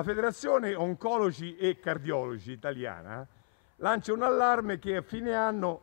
la Federazione Oncologi e Cardiologi italiana lancia un allarme che a fine anno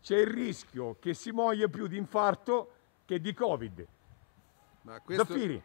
c'è il rischio che si muoia più di infarto che di Covid. Ma questo, Zaffiri.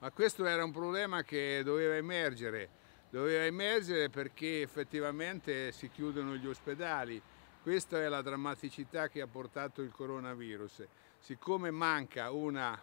ma questo era un problema che doveva emergere, doveva emergere perché effettivamente si chiudono gli ospedali. Questa è la drammaticità che ha portato il coronavirus. Siccome manca una,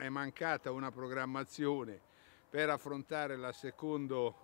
è mancata una programmazione per affrontare la secondo,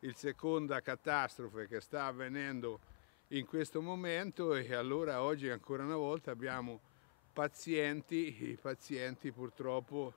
il seconda catastrofe che sta avvenendo in questo momento e allora oggi ancora una volta abbiamo pazienti, pazienti purtroppo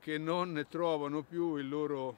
che non ne trovano più il loro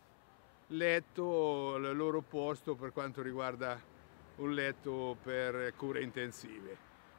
letto, il loro posto per quanto riguarda un letto per cure intensive,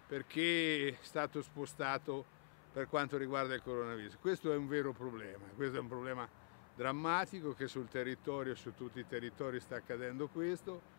perché è stato spostato per quanto riguarda il coronavirus. Questo è un vero problema, questo è un problema drammatico che sul territorio, su tutti i territori sta accadendo questo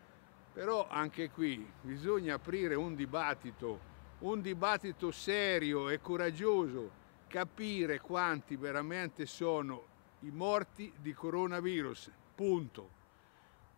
però anche qui bisogna aprire un dibattito, un dibattito serio e coraggioso, capire quanti veramente sono i morti di coronavirus, punto.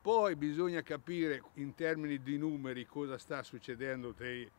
Poi bisogna capire in termini di numeri cosa sta succedendo dei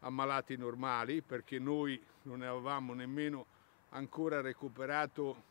ammalati normali, perché noi non avevamo nemmeno ancora recuperato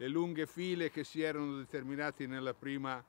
le lunghe file che si erano determinate nella prima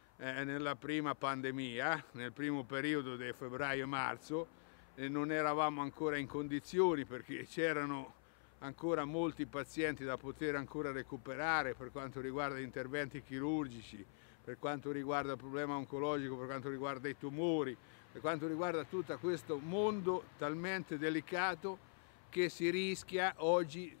eh, nella prima pandemia, nel primo periodo di febbraio e marzo, e non eravamo ancora in condizioni perché c'erano ancora molti pazienti da poter ancora recuperare per quanto riguarda gli interventi chirurgici, per quanto riguarda il problema oncologico, per quanto riguarda i tumori, per quanto riguarda tutto questo mondo talmente delicato che si rischia oggi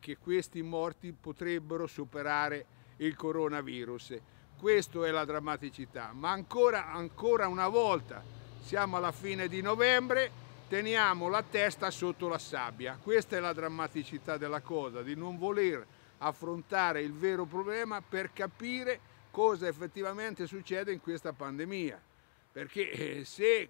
che questi morti potrebbero superare il coronavirus. Questa è la drammaticità, ma ancora, ancora una volta siamo alla fine di novembre, teniamo la testa sotto la sabbia. Questa è la drammaticità della cosa, di non voler affrontare il vero problema per capire cosa effettivamente succede in questa pandemia. Perché eh, se,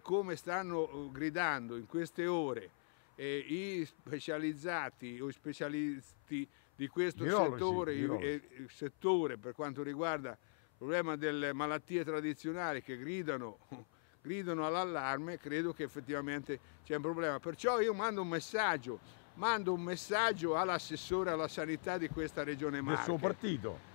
come stanno eh, gridando in queste ore, eh, i specializzati o i specialisti di questo Biologi, settore, biologi. eh, il settore per quanto riguarda problema delle malattie tradizionali che gridano, gridano all'allarme, credo che effettivamente c'è un problema. Perciò io mando un messaggio, mando un messaggio all'assessore alla sanità di questa regione Marche. Del suo partito.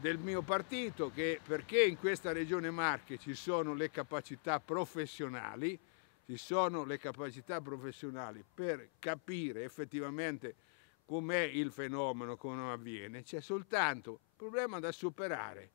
Del mio partito, che perché in questa regione Marche ci sono le capacità professionali, ci sono le capacità professionali per capire effettivamente com'è il fenomeno, come avviene, c'è soltanto un problema da superare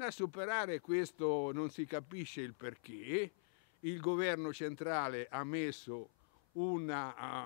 da superare questo non si capisce il perché. Il governo centrale ha messo una,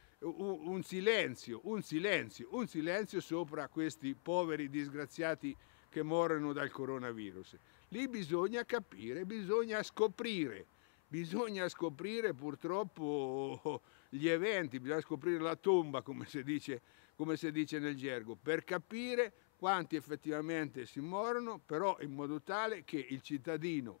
uh, un, silenzio, un silenzio, un silenzio sopra questi poveri disgraziati che morono dal coronavirus. Lì bisogna capire, bisogna scoprire, bisogna scoprire purtroppo gli eventi, bisogna scoprire la tomba, come si dice, come si dice nel gergo, per capire quanti effettivamente si morono, però in modo tale che il cittadino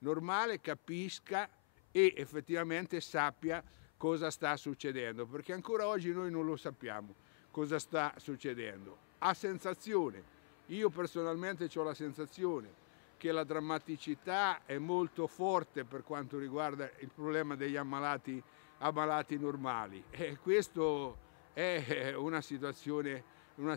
normale capisca e effettivamente sappia cosa sta succedendo, perché ancora oggi noi non lo sappiamo cosa sta succedendo. Ha sensazione, io personalmente ho la sensazione che la drammaticità è molto forte per quanto riguarda il problema degli ammalati, ammalati normali e questo è una situazione una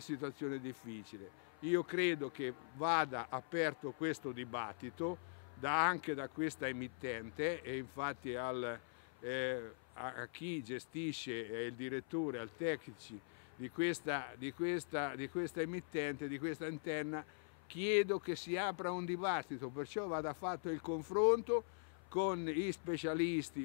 situazione difficile. Io credo che vada aperto questo dibattito da, anche da questa emittente e infatti al, eh, a chi gestisce, eh, il direttore, al tecnici di questa, di, questa, di questa emittente, di questa antenna, chiedo che si apra un dibattito, perciò vada fatto il confronto con i specialisti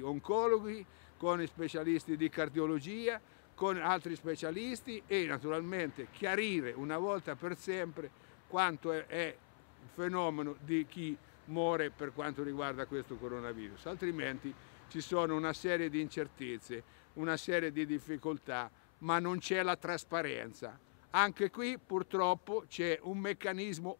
oncologi, con i specialisti di cardiologia, con altri specialisti e naturalmente chiarire una volta per sempre quanto è il fenomeno di chi muore per quanto riguarda questo coronavirus, altrimenti ci sono una serie di incertezze, una serie di difficoltà, ma non c'è la trasparenza. Anche qui purtroppo c'è un meccanismo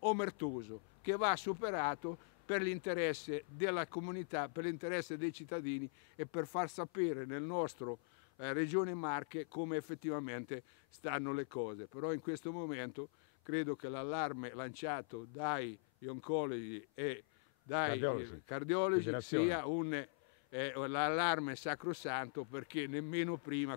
omertoso che va superato per l'interesse della comunità, per l'interesse dei cittadini e per far sapere nel nostro eh, Regione Marche come effettivamente stanno le cose. Però in questo momento credo che l'allarme lanciato dai oncologi e dai Cardiologi. cardiologi sia un eh, l'allarme sacrosanto perché nemmeno prima,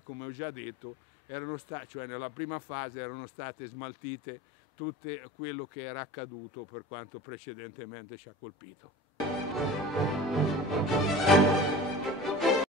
come ho già detto, erano sta- cioè nella prima fase erano state smaltite tutte quello che era accaduto per quanto precedentemente ci ha colpito.